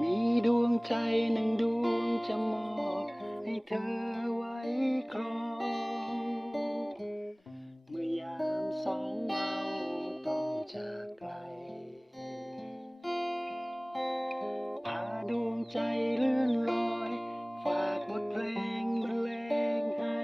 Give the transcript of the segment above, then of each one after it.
มีดวงใจหนึ่งดวงจะมอบให้เธอไว้ครอง เมื่อยามสองเราต้องจากไกลพาดวงใจเลื่อนลอย ฝากบทเพลงบรรเลงให้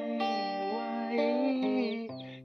ไว้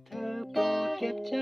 เธอโปรดเก็บใจ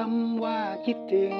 คำว่าคิดถึง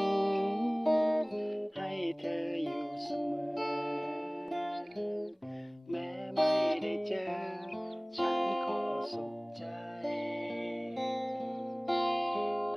ให้เธออยู่เสมอ แม้ไม่ได้เจอ ฉันก็สุขใจ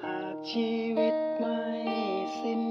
หากชีวิตไม่สิ้น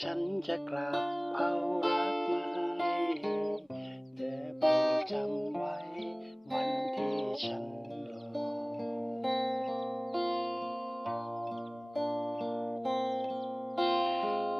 ฉันจะกลับเอา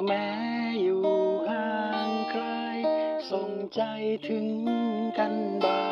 แม้อยู่ห่างไกล ส่งใจถึงกันบ้า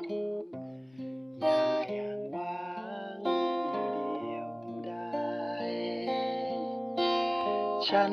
งอย่าอย่างว่างเดียวได้ ฉัน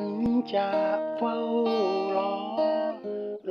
จะเฝ้ารอ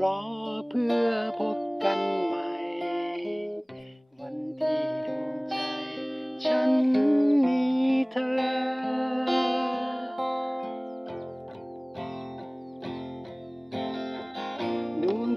รอเพื่อพบ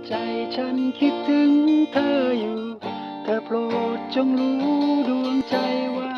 ใจฉันคิดถึงเธออยู่ เธอโปรดจงรู้ดวงใจว่า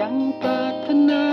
ยังปรารถนา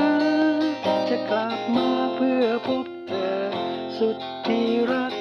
จะกลับมาเพื่อพบเธอ สุดที่รัก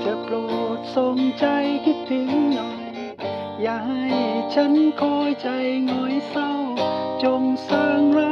เธอโปรดส่งใจคิดถึงหน่อย อย่าให้ฉันคอยใจงอยเศร้า จงสร้างรัก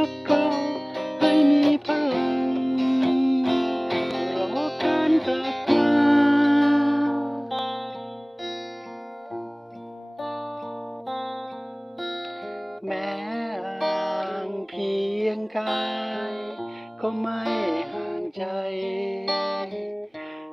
กาย ก็ไม่ห่างใจ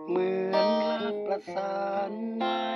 เหมือนรักประสานไว้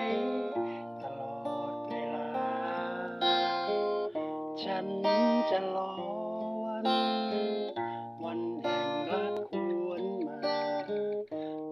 ตลอดเวลา ฉันจะรอวัน วันแห่งรักควรมา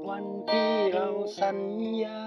วันที่เราสัญญา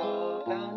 ต่อกัน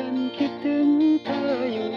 ฉันคิดถึงเธออยู่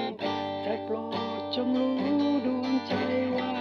แต่โปรดจงรู้ดวงใจว่า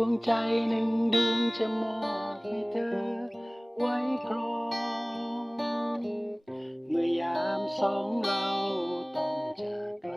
วงใจหนึ่งดวงจะมอบให้เธอไว้ครองเมื่อยามสองเราต้องจากไกล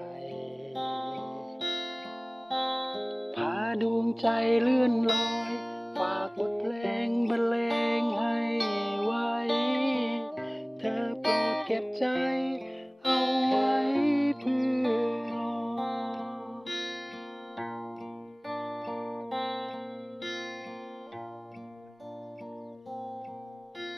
พาดวงใจเลื่อนลอย